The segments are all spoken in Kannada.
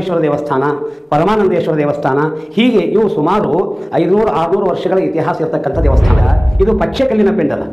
ಚಂದ್ರಮೌಳೀಶ್ವರ ದೇವಸ್ಥಾನ, ಪರಮಾನಂದೇಶ್ವರ ದೇವಸ್ಥಾನ, ಹೀಗೆ ಇವು ಸುಮಾರು ಐನೂರು ಆರುನೂರು ವರ್ಷಗಳ ಇತಿಹಾಸ ಇರತಕ್ಕಂಥ ದೇವಸ್ಥಾನ. ಇದು ಪಚ್ಚೆಕಲ್ಲಿನ ಪಿಂಡದ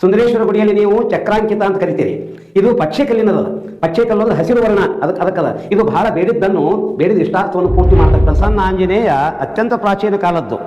ಸುಂದರೇಶ್ವರ ಗುಡಿಯಲ್ಲಿ ನೀವು ಚಕ್ರಾಂಕಿತ ಅಂತ ಕರಿತೀರಿ. ಇದು ಪಚ್ಚೆಕಲ್ಲಿನದ ಪಚ್ಚೆಕಲ್ಲು ಅಂದ್ರೆ ಹಸಿರು ವರ್ಣ. ಅದಕ್ಕೆ ಅದಕ್ಕದ ಇದು ಬಹಳ ಬೇಡಿದ್ದನ್ನು, ಬೇಡಿದ ಇಷ್ಟಾರ್ಥವನ್ನು ಪೂರ್ತಿ ಮಾಡ್ತಕ್ಕ ಪ್ರಸನ್ನ ಆಂಜನೇಯ ಅತ್ಯಂತ ಪ್ರಾಚೀನ ಕಾಲದ್ದು.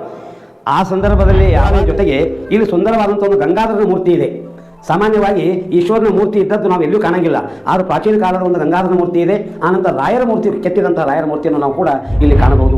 ಆ ಸಂದರ್ಭದಲ್ಲಿ ಯಾವ ಜೊತೆಗೆ ಇಲ್ಲಿ ಸುಂದರವಾದಂಥ ಒಂದು ಗಂಗಾಧರ ಮೂರ್ತಿ ಇದೆ. ಸಾಮಾನ್ಯವಾಗಿ ಈಶ್ವರನ ಮೂರ್ತಿ ಇದ್ದದ್ದು ನಾವು ಎಲ್ಲೂ ಕಾಣಂಗಿಲ್ಲ. ಆದರೂ ಪ್ರಾಚೀನ ಕಾಲದ ಒಂದು ಗಂಗಾಧರ ಮೂರ್ತಿ ಇದೆ. ಆನಂತರ ರಾಯರ ಮೂರ್ತಿ ಕೆತ್ತಿದಂಥ ರಾಯರ ಮೂರ್ತಿಯನ್ನು ನಾವು ಕೂಡ ಇಲ್ಲಿ ಕಾಣಬಹುದು.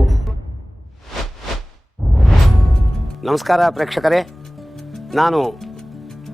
ನಮಸ್ಕಾರ ಪ್ರೇಕ್ಷಕರೇ. ನಾನು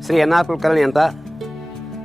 ಶ್ರೀ ಎನ್ ಆರ್ ಕುಲಕರ್ಣಿ ಅಂತ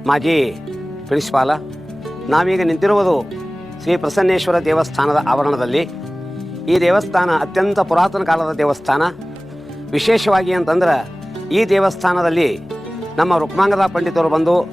ಮಾಜಿ ಪ್ರಿನ್ಸಿಪಾಲ. ನಾವೀಗ ನಿಂತಿರುವುದು ಶ್ರೀ ಪ್ರಸನ್ನೇಶ್ವರ ದೇವಸ್ಥಾನದ ಆವರಣದಲ್ಲಿ. ಈ ದೇವಸ್ಥಾನ ಅತ್ಯಂತ ಪುರಾತನ ಕಾಲದ ದೇವಸ್ಥಾನ. ವಿಶೇಷವಾಗಿ ಅಂತಂದ್ರೆ ಈ ದೇವಸ್ಥಾನದಲ್ಲಿ ನಮ್ಮ ರುಕ್ಮಾಂಗದ ಪಂಡಿತರು ಬಂದು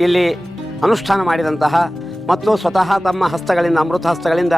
ಇಲ್ಲಿ ಅನುಷ್ಠಾನ ಮಾಡಿದಂತಹ ಮತ್ತು ಸ್ವತಃ ತಮ್ಮ ಹಸ್ತಗಳಿಂದ, ಅಮೃತ ಹಸ್ತಗಳಿಂದ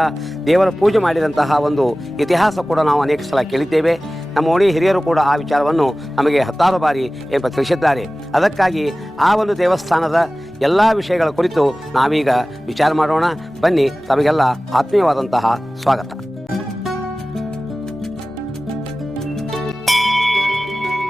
ದೇವರ ಪೂಜೆ ಮಾಡಿದಂತಹ ಒಂದು ಇತಿಹಾಸ ಕೂಡ ನಾವು ಅನೇಕ ಸಲ ಕೇಳಿದ್ದೇವೆ. ನಮ್ಮ ಓಣಿ ಹಿರಿಯರು ಕೂಡ ಆ ವಿಚಾರವನ್ನು ನಮಗೆ ಹತ್ತಾರು ಬಾರಿ ಎಂಬ ತಿಳಿಸಿದ್ದಾರೆ. ಅದಕ್ಕಾಗಿ ಆ ಒಂದು ದೇವಸ್ಥಾನದ ಎಲ್ಲ ವಿಷಯಗಳ ಕುರಿತು ನಾವೀಗ ವಿಚಾರ ಮಾಡೋಣ. ಬನ್ನಿ, ತಮಗೆಲ್ಲ ಆತ್ಮೀಯವಾದಂತಹ ಸ್ವಾಗತ.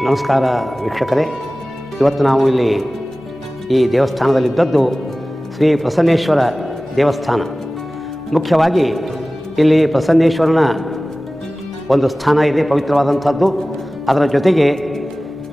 ನಮಸ್ಕಾರ ವೀಕ್ಷಕರೇ. ಇವತ್ತು ನಾವು ಇಲ್ಲಿ ಈ ದೇವಸ್ಥಾನದಲ್ಲಿದ್ದದ್ದು ಶ್ರೀ ಪ್ರಸನ್ನೇಶ್ವರ ದೇವಸ್ಥಾನ. ಮುಖ್ಯವಾಗಿ ಇಲ್ಲಿ ಪ್ರಸನ್ನೇಶ್ವರನ ಒಂದು ಸ್ಥಾನ ಇದೆ, ಪವಿತ್ರವಾದಂಥದ್ದು. ಅದರ ಜೊತೆಗೆ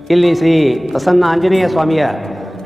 ಇಲ್ಲಿ ಶ್ರೀ ಪ್ರಸನ್ನ ಆಂಜನೇಯ ಸ್ವಾಮಿಯ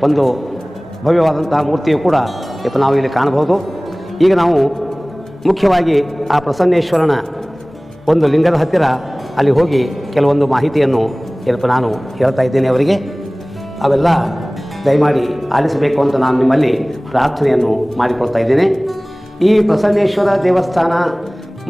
ಒಂದು ಭವ್ಯವಾದಂತಹ ಮೂರ್ತಿಯು ಕೂಡ ಇವತ್ತು ನಾವು ಇಲ್ಲಿ ಕಾಣಬಹುದು. ಈಗ ನಾವು ಮುಖ್ಯವಾಗಿ ಆ ಪ್ರಸನ್ನೇಶ್ವರನ ಒಂದು ಲಿಂಗದ ಹತ್ತಿರ ಅಲ್ಲಿ ಹೋಗಿ ಕೆಲವೊಂದು ಮಾಹಿತಿಯನ್ನು ಸ್ವಲ್ಪ ನಾನು ಹೇಳ್ತಾ ಇದ್ದೇನೆ ಅವರಿಗೆ. ಅವೆಲ್ಲ ದಯಮಾಡಿ ಆಲಿಸಬೇಕು ಅಂತ ನಾನು ನಿಮ್ಮಲ್ಲಿ ಪ್ರಾರ್ಥನೆಯನ್ನು ಮಾಡಿಕೊಳ್ತಾ ಇದ್ದೇನೆ. ಈ ಪ್ರಸನ್ನೇಶ್ವರ ದೇವಸ್ಥಾನ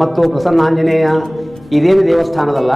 ಮತ್ತು ಪ್ರಸನ್ನಾಂಜನೇಯ ಇದೇನು ದೇವಸ್ಥಾನದಲ್ಲ,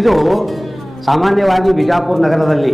ಇದು ಸಾಮಾನ್ಯವಾಗಿ ಬಿಜಾಪುರ ನಗರದಲ್ಲಿ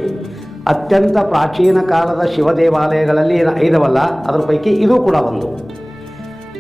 ಅತ್ಯಂತ ಪ್ರಾಚೀನ ಕಾಲದ ಶಿವ ದೇವಾಲಯಗಳಲ್ಲಿ ಇದವಲ್ಲ, ಅದರ ಪೈಕಿ ಇದು ಕೂಡ ಒಂದು.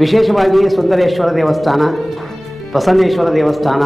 ವಿಶೇಷವಾಗಿ ಸುಂದರೇಶ್ವರ ದೇವಸ್ಥಾನ, ಪ್ರಸನ್ನೇಶ್ವರ ದೇವಸ್ಥಾನ,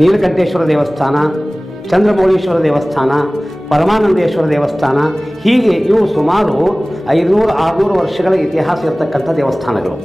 ನೀಲಕಂಠೇಶ್ವರ ದೇವಸ್ಥಾನ ಚಂದ್ರಮೌಳೀಶ್ವರ ದೇವಸ್ಥಾನ, ಪರಮಾನಂದೇಶ್ವರ ದೇವಸ್ಥಾನ, ಹೀಗೆ ಇವು ಸುಮಾರು ಐನೂರು ಆರುನೂರು ವರ್ಷಗಳ ಇತಿಹಾಸ ಇರತಕ್ಕಂಥ ದೇವಸ್ಥಾನಗಳು.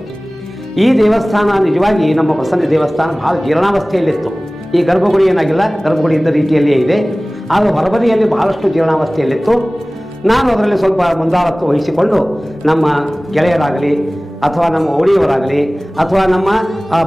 ಈ ದೇವಸ್ಥಾನ ನಿಜವಾಗಿ ನಮ್ಮ ಪ್ರಸನ್ನ ದೇವಸ್ಥಾನ ಭಾಳ ಜೀರ್ಣಾವಸ್ಥೆಯಲ್ಲಿತ್ತು. ಈ ಗರ್ಭಗುಡಿ ಏನಾಗಿಲ್ಲ, ಗರ್ಭಗುಡಿ ಇದ್ದ ರೀತಿಯಲ್ಲಿಯೇ ಇದೆ. ಆದರೆ ಹೊರಬದಿಯಲ್ಲಿ ಬಹಳಷ್ಟು ಜೀರ್ಣಾವಸ್ಥೆಯಲ್ಲಿತ್ತು. ನಾನು ಅದರಲ್ಲಿ ಸ್ವಲ್ಪ ಮುಂದಾಳತ್ವ ವಹಿಸಿಕೊಂಡು ನಮ್ಮ ಗೆಳೆಯರಾಗಲಿ ಅಥವಾ ನಮ್ಮ ಓಡಿಯವರಾಗಲಿ ಅಥವಾ ನಮ್ಮ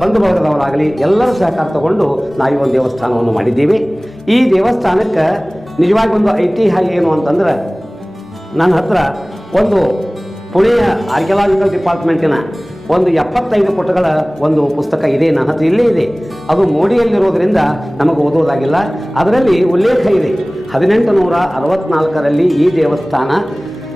ಬಂಧು ಬಳಗದವರಾಗಲಿ ಎಲ್ಲರೂ ಸಹಕಾರ ತಗೊಂಡು ನಾವು ಈ ಒಂದು ದೇವಸ್ಥಾನವನ್ನು ಮಾಡಿದ್ದೀವಿ. ಈ ದೇವಸ್ಥಾನಕ್ಕೆ ನಿಜವಾಗಿ ಒಂದು ಐತಿಹ್ಯ ಏನು ಅಂತಂದ್ರೆ ನನ್ನ ಹತ್ರ ಒಂದು ಪುಣೆಯ ಆರ್ಕಿಯಾಲಜಿಕಲ್ ಡಿಪಾರ್ಟ್ಮೆಂಟಿನ ಒಂದು ಎಪ್ಪತ್ತೈದು ಪುಟಗಳ ಒಂದು ಪುಸ್ತಕ ಇದೆ, ನನ್ನ ಹತ್ರ ಇಲ್ಲೇ ಇದೆ. ಅದು ಮೋಡಿಯಲ್ಲಿರೋದ್ರಿಂದ ನಮಗೆ ಓದೋದಾಗಿಲ್ಲ ಅದರಲ್ಲಿ ಉಲ್ಲೇಖ ಇದೆ. ಹದಿನೆಂಟು ನೂರ ಅರವತ್ನಾಲ್ಕರಲ್ಲಿ ಈ ದೇವಸ್ಥಾನ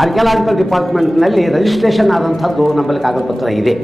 ಆರ್ಕಿಯಾಲಜಿಕಲ್ ಡಿಪಾರ್ಟ್ಮೆಂಟ್ನಲ್ಲಿ ರಿಜಿಸ್ಟ್ರೇಷನ್ ಆದಂಥದ್ದು ನಮ್ಮಲ್ಲಿ ಕಾಗದಪತ್ರ ಇದೆ.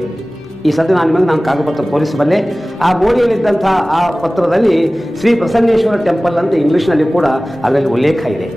ಈ ಸದ್ಯ ನಾನು ನಿಮಗೆ ನಾನು ಕಾಗದಪತ್ರ ತೋರಿಸಬಲ್ಲೆ. ಆ ಮೋಡಿಯಲ್ಲಿದ್ದಂಥ ಆ ಪತ್ರದಲ್ಲಿ ಶ್ರೀ ಪ್ರಸನ್ನೇಶ್ವರ ಟೆಂಪಲ್ ಅಂತ ಇಂಗ್ಲೀಷ್ನಲ್ಲಿ ಕೂಡ ಅದರಲ್ಲಿ ಉಲ್ಲೇಖ ಇದೆ.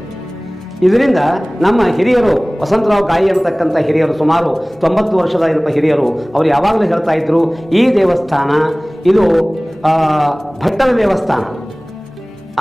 ಇದರಿಂದ ನಮ್ಮ ಹಿರಿಯರು ವಸಂತರಾವ್ ಗಾಯಿ ಅಂತಕ್ಕಂಥ ಹಿರಿಯರು ಸುಮಾರು ತೊಂಬತ್ತು ವರ್ಷದ ಇರುವ ಹಿರಿಯರು ಅವರು ಯಾವಾಗಲೂ ಹೇಳ್ತಾ ಇದ್ರು, ಈ ದೇವಸ್ಥಾನ ಇದು ಭಟ್ಟರ ದೇವಸ್ಥಾನ.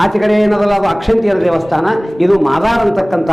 ಆಚೆ ಕಡೆ ಏನದಲ್ಲ ಅದು ಅಕ್ಷಂತಿಯರ ದೇವಸ್ಥಾನ, ಇದು ಮಾದಾರ್ ಅಂತಕ್ಕಂಥ,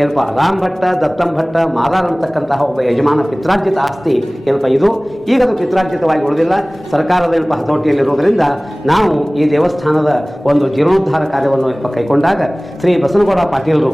ಏನಪ್ಪ, ರಾಮ್ ಭಟ್ಟ, ದತ್ತಂ ಭಟ್ಟ, ಮಾದಾರ್ ಅಂತಕ್ಕಂತಹ ಒಬ್ಬ ಯಜಮಾನ ಪಿತ್ರಾರ್ಜಿತ ಆಸ್ತಿ, ಏನಪ್ಪ ಇದು? ಈಗ ಅದು ಪಿತ್ರಾರ್ಜಿತವಾಗಿ ಉಳಿದಿಲ್ಲ. ಸರ್ಕಾರದ, ಏನಪ್ಪ, ಹತೋಟಿಯಲ್ಲಿರುವುದರಿಂದ ನಾವು ಈ ದೇವಸ್ಥಾನದ ಒಂದು ಜೀರ್ಣೋದ್ಧಾರ ಕಾರ್ಯವನ್ನು ಏನಪ್ಪ ಕೈಗೊಂಡಾಗ ಶ್ರೀ ಬಸನಗೌಡ ಪಾಟೀಲರು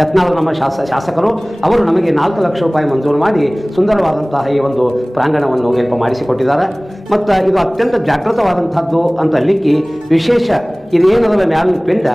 ಯತ್ನಾಳ್ ನಮ್ಮ ಶಾಸ, ಶಾಸಕರು, ಅವರು ನಮಗೆ ನಾಲ್ಕು ಲಕ್ಷ ರೂಪಾಯಿ ಮಂಜೂರು ಮಾಡಿ ಸುಂದರವಾದಂತಹ ಈ ಒಂದು ಪ್ರಾಂಗಣವನ್ನು ಏರ್ಪ ಮಾಡಿಸಿಕೊಟ್ಟಿದ್ದಾರೆ. ಮತ್ತು ಇದು ಅತ್ಯಂತ ಜಾಗೃತವಾದಂಥದ್ದು ಅಂತ ಅಲ್ಲಿಕ್ಕಿ ವಿಶೇಷ ಇದೇನದಲ್ಲ ಮ್ಯಾಲಿನ ಪಿಂಡ,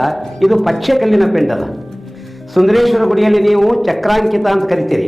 ಇದು ಪಚ್ಚೆ ಕಲ್ಲಿನ ಪಿಂಡದ. ಸುಂದರೇಶ್ವರ ಗುಡಿಯಲ್ಲಿ ನೀವು ಚಕ್ರಾಂಕಿತ ಅಂತ ಕರಿತೀರಿ.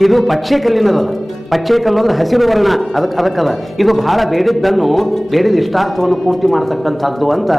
ಇದು ಪಚ್ಚೆ ಕಲ್ಲಿನದಲ್ಲ ಪಚ್ಚೆ ಕಲ್ಲು ಅಂದ್ರೆ ಹಸಿರು ವರ್ಣ. ಅದಕ್ಕೆ ಅದಕ್ಕದ ಇದು ಬಹಳ ಬೇಡಿದ್ದನ್ನು, ಬೇಡಿದ ಇಷ್ಟಾರ್ಥವನ್ನು ಪೂರ್ತಿ ಮಾಡ್ತಕ್ಕಂಥದ್ದು ಅಂತ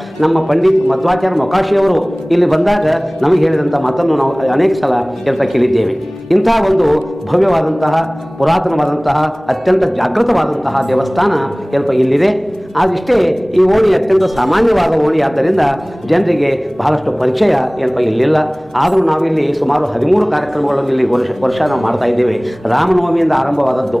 ನಮ್ಮ ಪಂಡಿತ್ ಮಧ್ವಾಚಾರ್ಯ ಮೊಕಾಶಿಯವರು ಇಲ್ಲಿ ಬಂದಾಗ ನಮಗೆ ಹೇಳಿದಂಥ ಮಾತನ್ನು ನಾವು ಅನೇಕ ಸಲ ಎಂತ ಕೇಳಿದ್ದೇವೆ. ಇಂತಹ ಒಂದು ಭವ್ಯವಾದಂತಹ, ಪುರಾತನವಾದಂತಹ, ಅತ್ಯಂತ ಜಾಗೃತವಾದಂತಹ ದೇವಸ್ಥಾನ, ಸ್ವಲ್ಪ ಇಲ್ಲಿದೆ. ಆದಿಷ್ಟೇ ಈ ಓಣಿ ಅತ್ಯಂತ ಸಾಮಾನ್ಯವಾದ ಓಣಿ. ಆದ್ದರಿಂದ ಜನರಿಗೆ ಬಹಳಷ್ಟು ಪರಿಚಯ ಏನಪ್ಪ, ಇಲ್ಲಿಲ್ಲ. ಆದರೂ ನಾವಿಲ್ಲಿ ಸುಮಾರು ಹದಿಮೂರು ಕಾರ್ಯಕ್ರಮಗಳನ್ನು ಇಲ್ಲಿ ವರ್ಷ ವರ್ಷ ನಾವು ಮಾಡ್ತಾ ಇದ್ದೇವೆ. ರಾಮನವಮಿಯಿಂದ ಆರಂಭವಾದದ್ದು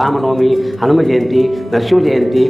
ರಾಮನವಮಿ, ಹನುಮ ಜಯಂತಿ, ನರಸಿಂಹ ಜಯಂತಿ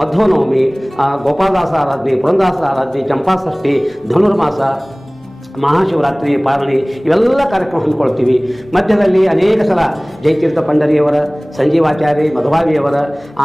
ಮಧ್ವನವಮಿ ಗೋಪಾಲದಾಸ ಆರಾಧನೆ ಪುರಂದಾಸರ ಆರಾಧನೆ, ಚಂಪಾಷಷ್ಠಿ, ಧನುರ್ಮಾಸ ಮಹಾಶಿವರಾತ್ರಿ ಪಾರಣೆ ಇವೆಲ್ಲ ಕಾರ್ಯಕ್ರಮ ಹಮ್ಮಿಕೊಳ್ತೀವಿ. ಮಧ್ಯದಲ್ಲಿ ಅನೇಕ ಸಲ ಜಯತೀರ್ಥ ಪಂಡರಿಯವರ, ಸಂಜೀವಾಚಾರ್ಯ ಮಧುಭಾವಿಯವರ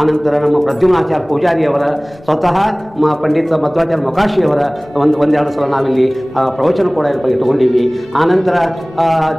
ಆನಂತರ ನಮ್ಮ ಪ್ರದ್ಯುಮ್ನಾಚಾರ್ಯ ಪೂಜಾರಿಯವರ, ಸ್ವತಃ ಮ ಪಂಡಿತ ಮಧ್ವಾಚಾರ್ಯ ಮೊಕಾಶಿಯವರ ಒಂದು ಒಂದೆರಡು ಸಲ ನಾವಿಲ್ಲಿ ಪ್ರವಚನ ಕೂಡ ಏನಪ್ಪ ಇಟ್ಟುಕೊಂಡಿವಿ ಆನಂತರ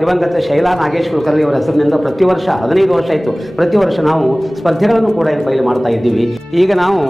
ದಿವಂಗತ ಶೈಲಾ ನಾಗೇಶ್ ಕುಲಕರ್ಣಿ ಅವರ ಹೆಸರಿನಿಂದ ಪ್ರತಿ ವರ್ಷ ಹದಿನೈದು ವರ್ಷ ಆಯಿತು. ಪ್ರತಿ ವರ್ಷ ನಾವು ಸ್ಪರ್ಧೆಗಳನ್ನು ಕೂಡ ಏನಪ್ಪ ಇಲ್ಲಿ ಮಾಡ್ತಾ ಇದ್ದೀವಿ. ಈಗ ನಾವು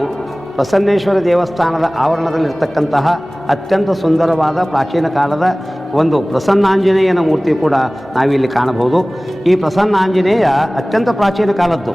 ಪ್ರಸನ್ನೇಶ್ವರ ದೇವಸ್ಥಾನದ ಆವರಣದಲ್ಲಿರ್ತಕ್ಕಂತಹ ಅತ್ಯಂತ ಸುಂದರವಾದ ಪ್ರಾಚೀನ ಕಾಲದ ಒಂದು ಪ್ರಸನ್ನಾಂಜನೇಯನ ಮೂರ್ತಿ ಕೂಡ ನಾವಿಲ್ಲಿ ಕಾಣಬಹುದು. ಈ ಪ್ರಸನ್ನಾಂಜನೇಯ ಅತ್ಯಂತ ಪ್ರಾಚೀನ ಕಾಲದ್ದು.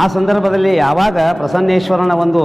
ಆ ಸಂದರ್ಭದಲ್ಲಿ ಯಾವಾಗ ಪ್ರಸನ್ನೇಶ್ವರನ ಒಂದು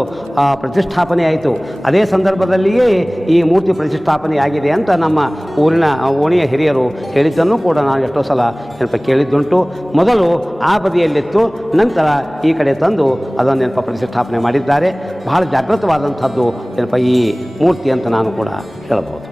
ಪ್ರತಿಷ್ಠಾಪನೆ ಆಯಿತು, ಅದೇ ಸಂದರ್ಭದಲ್ಲಿಯೇ ಈ ಮೂರ್ತಿ ಪ್ರತಿಷ್ಠಾಪನೆ ಆಗಿದೆ ಅಂತ ನಮ್ಮ ಊರಿನ ಓಣಿಯ ಹಿರಿಯರು ಹೇಳಿದ್ದನ್ನು ಕೂಡ ನಾನು ಎಷ್ಟೋ ಸಲ ಏನಪ್ಪ ಕೇಳಿದ್ದುಂಟು. ಮೊದಲು ಆ ಬದಿಯಲ್ಲಿತ್ತು, ನಂತರ ಈ ಕಡೆ ತಂದು ಅದನ್ನು ಏನಪ್ಪ ಪ್ರತಿಷ್ಠಾಪನೆ ಮಾಡಿದ್ದಾರೆ. ಬಹಳ ಜಾಗೃತವಾದಂಥದ್ದು ಏನಪ್ಪ ಈ ಮೂರ್ತಿ ಅಂತ ನಾನು ಕೂಡ ಹೇಳಬಹುದು.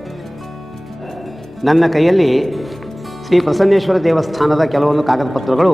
ನನ್ನ ಕೈಯಲ್ಲಿ ಶ್ರೀ ಪ್ರಸನ್ನೇಶ್ವರ ದೇವಸ್ಥಾನದ ಕೆಲವೊಂದು ಕಾಗದ ಪತ್ರಗಳು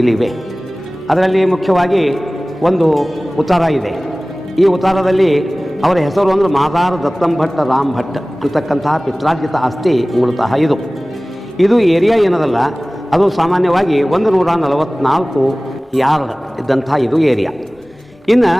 ಇಲ್ಲಿವೆ. ಅದರಲ್ಲಿ ಮುಖ್ಯವಾಗಿ ಒಂದು ಉತ್ತಾರ ಇದೆ. ಈ ಉತ್ತಾರದಲ್ಲಿ ಅವರ ಹೆಸರು ಅಂದರೆ ಮಾದಾರ ದತ್ತಂ ಭಟ್, ರಾಮ್ ಭಟ್ ಅಂತಕ್ಕಂತಹ ಪಿತ್ರಾರ್ಜಿತ ಆಸ್ತಿ ಮೂಲತಃ ಇದು. ಇದು ಏರಿಯಾ ಏನದಲ್ಲ, ಅದು ಸಾಮಾನ್ಯವಾಗಿ ಒಂದು ನೂರ ನಲವತ್ತ್ನಾಲ್ಕು ಯಾರ್ಡ್ ಇದ್ದಂಥ ಇದು ಏರಿಯಾ. ಇನ್ನು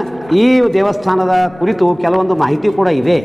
ಈ ದೇವಸ್ಥಾನದ ಕುರಿತು ಕೆಲವೊಂದು ಮಾಹಿತಿ ಕೂಡ ಇದೆ.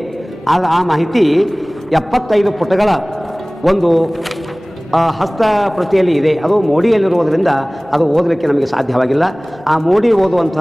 ಆದರೆ ಆ ಮಾಹಿತಿ ಎಪ್ಪತ್ತೈದು ಪುಟಗಳ ಒಂದು ಹಸ್ತ ಪ್ರತಿಯಲ್ಲಿ ಇದೆ. ಅದು ಮೋಡಿಯಲ್ಲಿರುವುದರಿಂದ ಅದು ಓದಲಿಕ್ಕೆ ನಮಗೆ ಸಾಧ್ಯವಾಗಿಲ್ಲ. ಆ ಮೋಡಿ ಓದುವಂಥ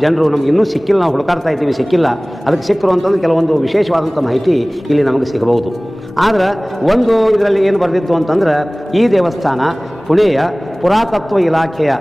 ಜನರು ನಮಗೆ ಇನ್ನೂ ಸಿಕ್ಕಿಲ್ಲ. ನಾವು ಹುಡುಕಾಡ್ತಾ ಇದ್ದೀವಿ, ಸಿಕ್ಕಿಲ್ಲ. ಅದಕ್ಕೆ ಸಿಕ್ಕರು ಅಂತಂದ್ರೆ ಕೆಲವೊಂದು ವಿಶೇಷವಾದಂಥ ಮಾಹಿತಿ ಇಲ್ಲಿ ನಮಗೆ ಸಿಗಬಹುದು. ಆದ್ರೆ ಒಂದು ಇದರಲ್ಲಿ ಏನು ಬರೆದಿತ್ತು ಅಂತಂದ್ರೆ, ಈ ದೇವಸ್ಥಾನ ಪುಣೆಯ ಪುರಾತತ್ವ ಇಲಾಖೆಯ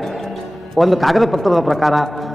ಒಂದು ಕಾಗದ ಪತ್ರದ ಪ್ರಕಾರ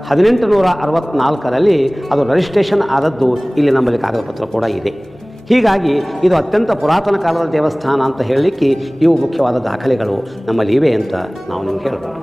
ಹದಿನೆಂಟು ನೂರ ಅರವತ್ತ್ನಾಲ್ಕರಲ್ಲಿ ಅದು ರಿಜಿಸ್ಟ್ರೇಷನ್ ಆದದ್ದು ಇಲ್ಲಿ ನಮ್ಮಲ್ಲಿ ಕಾಗದ ಪತ್ರ ಕೂಡ ಇದೆ. ಹೀಗಾಗಿ ಇದು ಅತ್ಯಂತ ಪುರಾತನ ಕಾಲದ ದೇವಸ್ಥಾನ ಅಂತ ಹೇಳಲಿಕ್ಕೆ ಇವು ಮುಖ್ಯವಾದ ದಾಖಲೆಗಳು ನಮ್ಮಲ್ಲಿ ಇವೆ ಅಂತ ನಾವು ನಿಮ್ಗೆ ಹೇಳ್ಬೋದು.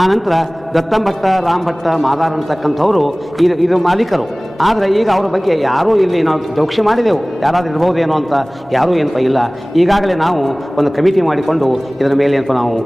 ಆ ನಂತರ ದತ್ತಂಭಟ್ಟ ರಾಮಭಟ್ಟ ಮಾದಾರ್ ಅಂತಕ್ಕಂಥವರು ಇದು ಇದು ಮಾಲೀಕರು. ಆದರೆ ಈಗ ಅವರ ಬಗ್ಗೆ ಯಾರೂ ಇಲ್ಲಿ ನಾವು ಜೋಕ್ಷಿ ಮಾಡಿದೆವು. ಯಾರಾದರೂ ಇರ್ಬೋದೇನೋ ಅಂತ ಯಾರೂ ಏನಪ್ಪ ಇಲ್ಲ. ಈಗಾಗಲೇ ನಾವು ಒಂದು ಕಮಿಟಿ ಮಾಡಿಕೊಂಡು ಇದರ ಮೇಲೆ ಏನಪ್ಪ ನಾವು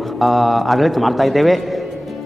ಆಡಳಿತ ಮಾಡ್ತಾ ಇದ್ದೇವೆ.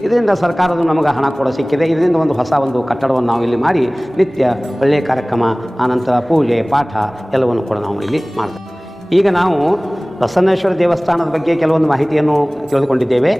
ಇದರಿಂದ ಸರ್ಕಾರದ ನಮಗೆ ಹಣ ಕೂಡ ಸಿಕ್ಕಿದೆ. ಇದರಿಂದ ಒಂದು ಹೊಸ ಒಂದು ಕಟ್ಟಡವನ್ನು ನಾವು ಇಲ್ಲಿ ಮಾಡಿ ನಿತ್ಯ ಒಳ್ಳೆಯ ಕಾರ್ಯಕ್ರಮ ಆನಂತರ ಪೂಜೆ, ಪಾಠ ಎಲ್ಲವನ್ನು ಕೂಡ ನಾವು ಇಲ್ಲಿ ಮಾಡ್ತೇವೆ. ಈಗ ನಾವು ಪ್ರಸನ್ನೇಶ್ವರ ದೇವಸ್ಥಾನದ ಬಗ್ಗೆ ಕೆಲವೊಂದು ಮಾಹಿತಿಯನ್ನು ತಿಳಿದುಕೊಂಡಿದ್ದೇವೆ.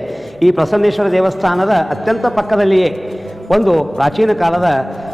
ಈ ಪ್ರಸನ್ನೇಶ್ವರ ದೇವಸ್ಥಾನದ ಅತ್ಯಂತ ಪಕ್ಕದಲ್ಲಿಯೇ ಒಂದು ಪ್ರಾಚೀನ ಕಾಲದ,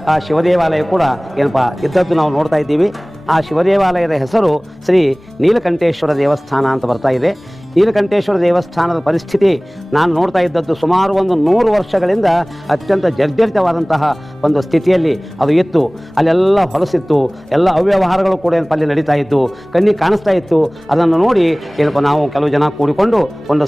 ಆ, ಶಿವದೇವಾಲಯ ಕೂಡ ಏನಪ್ಪ, ಇದ್ದದ್ದು ನಾವು ನೋಡ್ತಾ ಇದ್ದೀವಿ. ಆ ಶಿವದೇವಾಲಯದ ಹೆಸರು ಶ್ರೀ ನೀಲಕಂಠೇಶ್ವರ ದೇವಸ್ಥಾನ ಅಂತ ಬರ್ತಾ ಇದೆ. ನೀಲಕಂಠೇಶ್ವರ ದೇವಸ್ಥಾನದ ಪರಿಸ್ಥಿತಿ ನಾನು ನೋಡ್ತಾ ಇದ್ದದ್ದು ಸುಮಾರು ಒಂದು ನೂರು ವರ್ಷಗಳಿಂದ ಅತ್ಯಂತ ಜರ್ಜರಿತವಾದಂತಹ ಒಂದು ಸ್ಥಿತಿಯಲ್ಲಿ ಅದು ಇತ್ತು. ಅಲ್ಲೆಲ್ಲ ಹೊಲಸಿತ್ತು. ಎಲ್ಲ ಅವ್ಯವಹಾರಗಳು ಕೂಡ ಏನಪ್ಪ ಅಲ್ಲಿ ನಡೀತಾ ಇತ್ತು. ಕಣ್ಣಿಗೆ ಕಾಣಿಸ್ತಾ ಇತ್ತು. ಅದನ್ನು ನೋಡಿ ಏನಪ್ಪ ನಾವು ಕೆಲವು ಜನ ಕೂಡಿಕೊಂಡು ಒಂದು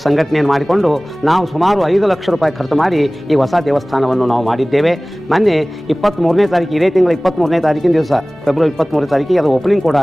ಸಂಘಟನೆಯನ್ನು ಮಾಡಿಕೊಂಡು ನಾವು ಸುಮಾರು ಐದು ಲಕ್ಷ ರೂಪಾಯಿ ಖರ್ಚು ಮಾಡಿ ಈ ಹೊಸ ದೇವಸ್ಥಾನವನ್ನು ನಾವು ಮಾಡಿದ್ದೇವೆ. ಮೊನ್ನೆ ಇಪ್ಪತ್ತ್ಮೂರನೇ ತಾರೀಕು, ಇದೇ ತಿಂಗಳ ಇಪ್ಪತ್ತ್ಮೂರನೇ ತಾರೀಕಿನ ದಿವಸ, ಫೆಬ್ರವರಿ ಇಪ್ಪತ್ತ್ಮೂರನೇ ತಾರೀಕಿಗೆ ಅದು ಓಪನಿಂಗ್ ಕೂಡ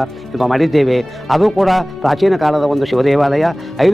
ಮಾಡಿದ್ದೇವೆ. ಅದು ಕೂಡ ಪ್ರಾಚೀನ ಕಾಲದ ಒಂದು ಶಿವ ದೇವಾಲಯ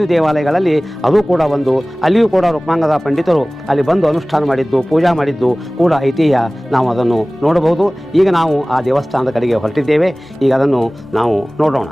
ಐದು ದೇವಾಲಯಗಳಲ್ಲಿ ಅದು ಕೂಡ ಒಂದು, ಅಲ್ಲಿಯೂ ಕೂಡ ರುಕ್ಮಾಂಗದ ಪಂಡಿತರು ಅಲ್ಲಿ ಬಂದು ಅನುಷ್ಠಾನ ಮಾಡಿದ್ದು, ಪೂಜಾ ಮಾಡಿದ್ದು ಕೂಡ ಐತಿಹ್ಯ. ನಾವು ಅದನ್ನು ನೋಡಬಹುದು. ಈಗ ನಾವು ಆ ದೇವಸ್ಥಾನದ ಕಡೆಗೆ ಹೊರಟಿದ್ದೇವೆ. ಈಗ ಅದನ್ನು ನಾವು ನೋಡೋಣ.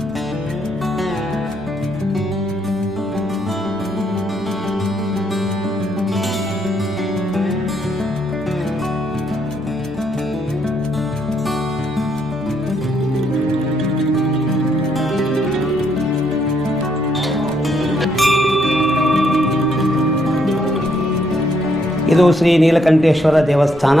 ಇದು ಶ್ರೀ ನೀಲಕಂಠೇಶ್ವರ ದೇವಸ್ಥಾನ.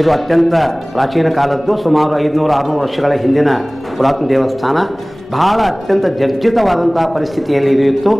ಇದು ಅತ್ಯಂತ ಪ್ರಾಚೀನ ಕಾಲದ್ದು, ಸುಮಾರು ಐದುನೂರು ಆರುನೂರು ವರ್ಷಗಳ ಹಿಂದಿನ ಪುರಾತನ ದೇವಸ್ಥಾನ. ಬಹಳ ಅತ್ಯಂತ ಜರ್ಜಿತವಾದಂತಹ ಪರಿಸ್ಥಿತಿಯಲ್ಲಿ ಇದು ಇತ್ತು.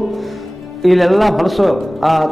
ಇಲ್ಲೆಲ್ಲ ಹೊಲಸು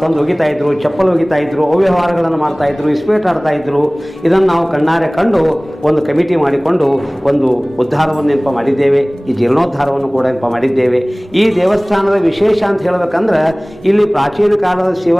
ತಂದು ಒಗಿತಾ ಇದ್ರು, ಚಪ್ಪಲ್ ಒಗಿತಾ ಇದ್ರು, ಅವ್ಯವಹಾರಗಳನ್ನು ಮಾಡ್ತಾ ಇದ್ರು ಇಸ್ಪೇಟ್ ಆಡ್ತಾ ಇದ್ರು. ಇದನ್ನು ನಾವು ಕಣ್ಣಾರೆ ಕಂಡು ಒಂದು ಕಮಿಟಿ ಮಾಡಿಕೊಂಡು ಒಂದು ಉದ್ಧಾರವನ್ನು ನೆನಪು ಮಾಡಿದ್ದೇವೆ. ಈ ಜೀರ್ಣೋದ್ಧಾರವನ್ನು ಕೂಡ ನೆನಪು ಮಾಡಿದ್ದೇವೆ. ಈ ದೇವಸ್ಥಾನದ ವಿಶೇಷ ಅಂತ ಹೇಳಬೇಕಂದ್ರೆ, ಇಲ್ಲಿ ಪ್ರಾಚೀನ ಕಾಲದ ಶಿವ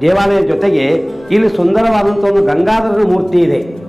ದೇವಾಲಯದ ದೇವಾಲಯ ಜೊತೆಗೆ ಇಲ್ಲಿ ಸುಂದರವಾದಂಥ ಒಂದು ಗಂಗಾಧರನ ಮೂರ್ತಿ ಇದೆ.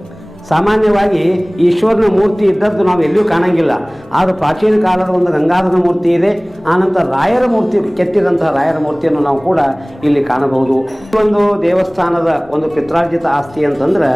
ಸಾಮಾನ್ಯವಾಗಿ ಈಶ್ವರನ ಮೂರ್ತಿ ಇದ್ದದ್ದು ನಾವು ಎಲ್ಲಿಯೂ ಕಾಣಂಗಿಲ್ಲ. ಆದರೆ ಪ್ರಾಚೀನ ಕಾಲದ ಒಂದು ಗಂಗಾಧರನ ಮೂರ್ತಿ ಇದೆ. ಆನಂತರ ರಾಯರ ಮೂರ್ತಿ ಕೆತ್ತಿದಂತಹ ರಾಯರ ಮೂರ್ತಿಯನ್ನು ನಾವು ಕೂಡ ಇಲ್ಲಿ ಕಾಣಬಹುದು. ಒಂದು ದೇವಸ್ಥಾನದ ಒಂದು ಪಿತ್ರಾರ್ಜಿತ ಆಸ್ತಿ ಅಂತಂದ್ರೆ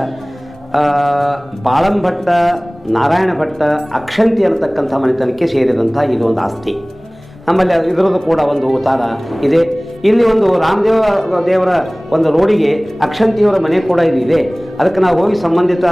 ಬಾಳಂಭಟ್ಟ ಬಾಳಂ ಭಟ್ಟ ನಾರಾಯಣ ಭಟ್ಟ ಅಕ್ಷಂತಿ ಅನ್ನತಕ್ಕಂಥ ಮನೆತನಕ್ಕೆ ಸೇರಿದಂಥ ಒಂದು ಆಸ್ತಿ. ನಮ್ಮಲ್ಲಿ ಇದರದ್ದು ಕೂಡ ಒಂದು ಉತ್ತಾರ ಇದೆ. ಇಲ್ಲಿ ಒಂದು ರಾಮದೇವ ದೇವರ ಒಂದು ರೋಡಿಗೆ ಅಕ್ಷಂತಿಯವರ ಮನೆ ಕೂಡ ಇದೆ ಅದಕ್ಕೆ ನಾವು ಹೋಗಿ ಸಂಬಂಧಿತ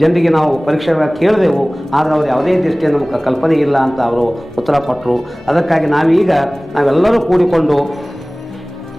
ಜನರಿಗೆ ನಾವು ಪರೀಕ್ಷೆ ಕೇಳಿದೆವು. ಆದರೆ ಅವರು ಯಾವುದೇ ದೃಷ್ಟಿಯ ನಮಗೆ ಕಲ್ಪನೆ ಇಲ್ಲ ಅಂತ ಅವರು ಉತ್ತರ ಕೊಟ್ಟರು ಅದಕ್ಕಾಗಿ ನಾವೀಗ ನಾವೆಲ್ಲರೂ ಕೂಡಿಕೊಂಡು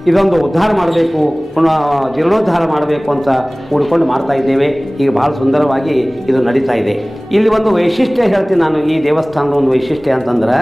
ಇದೊಂದು ಉದ್ಧಾರ ಮಾಡಬೇಕು, ಪುನಃ ಜೀರ್ಣೋದ್ಧಾರ ಮಾಡಬೇಕು ಅಂತ ಕೂಡಿಕೊಂಡು ಮಾಡ್ತಾ ಇದ್ದೇವೆ. ಈಗ ಭಾಳ ಸುಂದರವಾಗಿ ಇದು ನಡೀತಾ ಇದೆ. ಇಲ್ಲಿ ಒಂದು ವೈಶಿಷ್ಟ್ಯ ಹೇಳ್ತೀನಿ ನಾನು ಈ ದೇವಸ್ಥಾನದ ಒಂದು ವೈಶಿಷ್ಟ್ಯ ಅಂತಂದ್ರೆ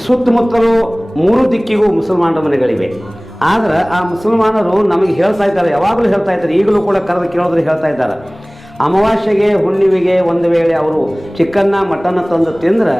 ಸುತ್ತಮುತ್ತಲು ಮೂರು ದಿಕ್ಕಿಗೂ ಮುಸಲ್ಮಾನರ ಮನೆಗಳಿವೆ. ಆದ್ರೆ ಆ ಮುಸಲ್ಮಾನರು ನಮಗೆ ಹೇಳ್ತಾ ಇದ್ದಾರೆ, ಯಾವಾಗಲೂ ಹೇಳ್ತಾ ಇದ್ದಾರೆ, ಈಗಲೂ ಕೂಡ ಕರೆದು ಕೇಳೋದ್ರೆ ಹೇಳ್ತಾ ಇದ್ದಾರೆ. ಅಮಾವಾಸ್ಯೆಗೆ, ಹುಣ್ಣಿಮೆಗೆ ಒಂದು ವೇಳೆ ಅವರು ಚಿಕನ್ನ, ಮಟನ್ನ ತಂದು ತಿಂದ್ರೆ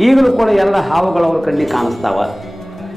ಈಗಲೂ ಕೂಡ ಎಲ್ಲ ಹಾವುಗಳು ಅವ್ರ ಕಣ್ಣಿಗೆ ಕಾಣಿಸ್ತಾವ.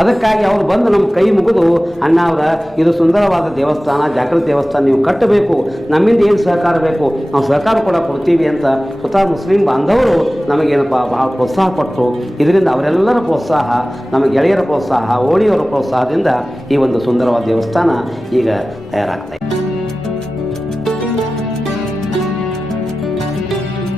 ಅದಕ್ಕಾಗಿ ಅವ್ರು ಬಂದು ನಮ್ಮ ಕೈ ಮುಗಿದು, ಅಣ್ಣ ಅವರ, ಇದು ಸುಂದರವಾದ ದೇವಸ್ಥಾನ, ಜಾಗೃತ ದೇವಸ್ಥಾನ, ನೀವು ಕಟ್ಟಬೇಕು, ನಮ್ಮಿಂದ ಏನು ಸಹಕಾರ ಬೇಕು? ನಾವು ಸಹಕಾರ ಕೂಡ ಕೊಡ್ತೀವಿ ಅಂತ ಸ್ವತಃ ಮುಸ್ಲಿಂ ಬಾಂಧವರು ನಮಗೇನಪ್ಪ ಭಾಳ ಪ್ರೋತ್ಸಾಹ ಕೊಟ್ಟರು ಇದರಿಂದ ಅವರೆಲ್ಲರ ಪ್ರೋತ್ಸಾಹ, ನಮ್ಮ ಗೆಳೆಯರ ಪ್ರೋತ್ಸಾಹ, ಓಣಿಯವರ ಪ್ರೋತ್ಸಾಹದಿಂದ ಈ ಒಂದು ಸುಂದರವಾದ ದೇವಸ್ಥಾನ ಈಗ ತಯಾರಾಗ್ತಾ ಇದೆ.